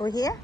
Over here?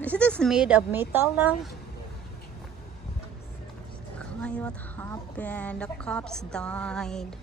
Is this made of metal, love? What happened? The cops died.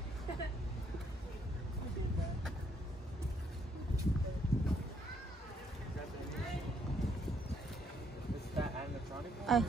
Uh,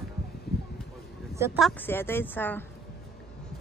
it's a taxi. It's a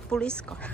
police car.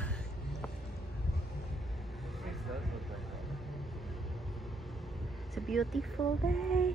It's a beautiful day.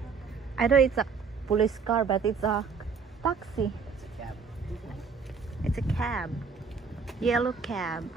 I know it's a police car, but it's a taxi. It's a cab. It's a cab. Yellow cab.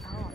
Oh.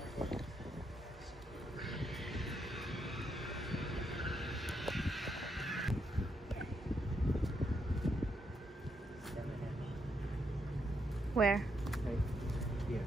Where? Right here.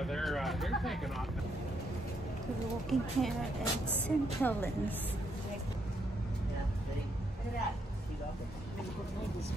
Yeah, they're uh, they're taking off. We're walking here at St. Helens. Yeah. They, look at that. See up This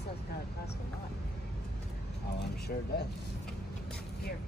stuff's gotta cost a lot. Oh, I'm sure it does. Here.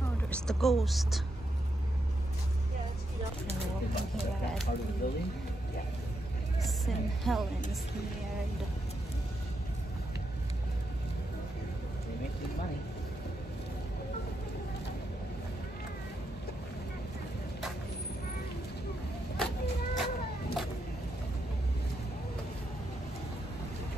Oh, there's the ghost. We're walking here at Part of the building? St. Helens near the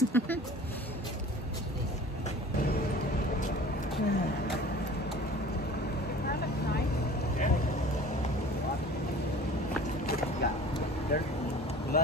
Mud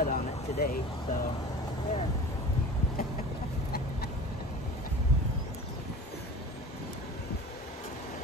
on it today.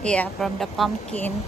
Yeah, from the pumpkin.